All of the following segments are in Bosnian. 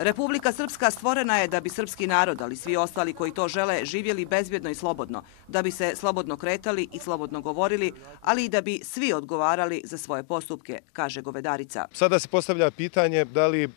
Republika Srpska stvorena je da bi srpski narod, ali svi ostali koji to žele, živjeli bezbjedno i slobodno, da bi se slobodno kretali i slobodno govorili, ali i da bi svi odgovarali za svoje postupke, kaže Govedarica. Sada se postavlja pitanje da li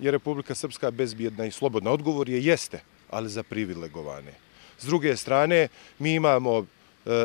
je Republika Srpska bezbjedna i slobodna. Odgovor je jeste, ali za privilegovane. S druge strane, mi imamo e,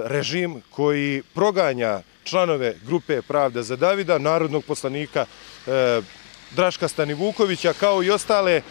režim koji proganja članove grupe Pravda za Davida, narodnog poslanika e, Draška Stanivukovića, kao i ostale,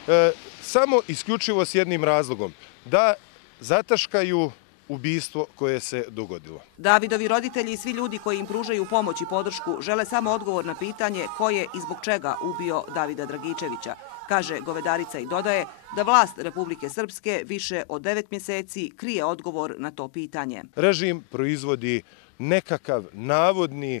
e, samo isključivo s jednim razlogom, da zataškaju ubistvo koje se dogodilo. Davidovi roditelji i svi ljudi koji im pružaju pomoć i podršku žele samo odgovor na pitanje ko je i zbog čega ubio Davida Dragičevića. Kaže Govedarica i dodaje da vlast Republike Srpske više od devet mjeseci krije odgovor na to pitanje. Režim proizvodi nekakav navodni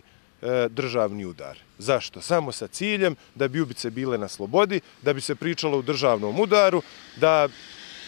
E, državni udar. Zašto? Samo sa ciljem da bi ubice bile na slobodi, da bi se pričalo u državnom udaru, da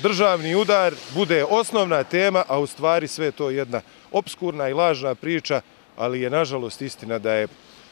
državni udar bude osnovna tema, a u stvari sve to jedna obskurna i lažna priča, ali je nažalost istina da je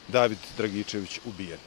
David Dragičević ubijen.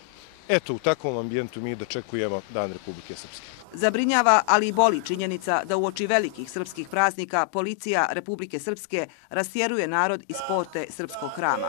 Eto, u takvom ambijentu mi dočekujemo Dan Republike Srpske. Zabrinjava, ali i boli činjenica da u oči velikih srpskih praznika policija Republike Srpske rastjeruje narod iz porte Srpskog hrama.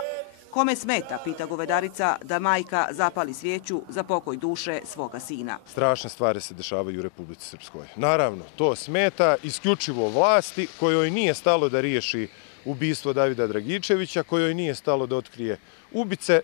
Kome smeta, pita govedarica, da majka zapali svijeću za pokoj duše svoga sina. Strašne stvari se dešavaju u Republici Srpskoj. Naravno, to smeta isključivo vlasti kojoj nije stalo da riješi ubistvo Davida Dragičevića, kojoj nije stalo da otkrije ubice,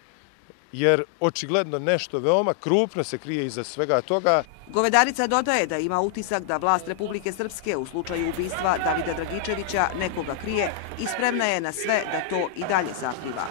jer očigledno nešto veoma krupno se krije iza svega toga. Govedarica dodaje da ima utisak da vlast Republike Srpske u slučaju ubistva Davida Dragičevića nekoga krije i spremna je na sve da to i dalje zakriva.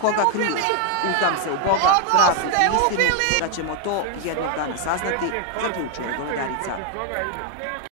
Koga krije? Utam se u Boga, pravdu i istinu, da ćemo to jednog dana saznati, zaključuje Govedarica.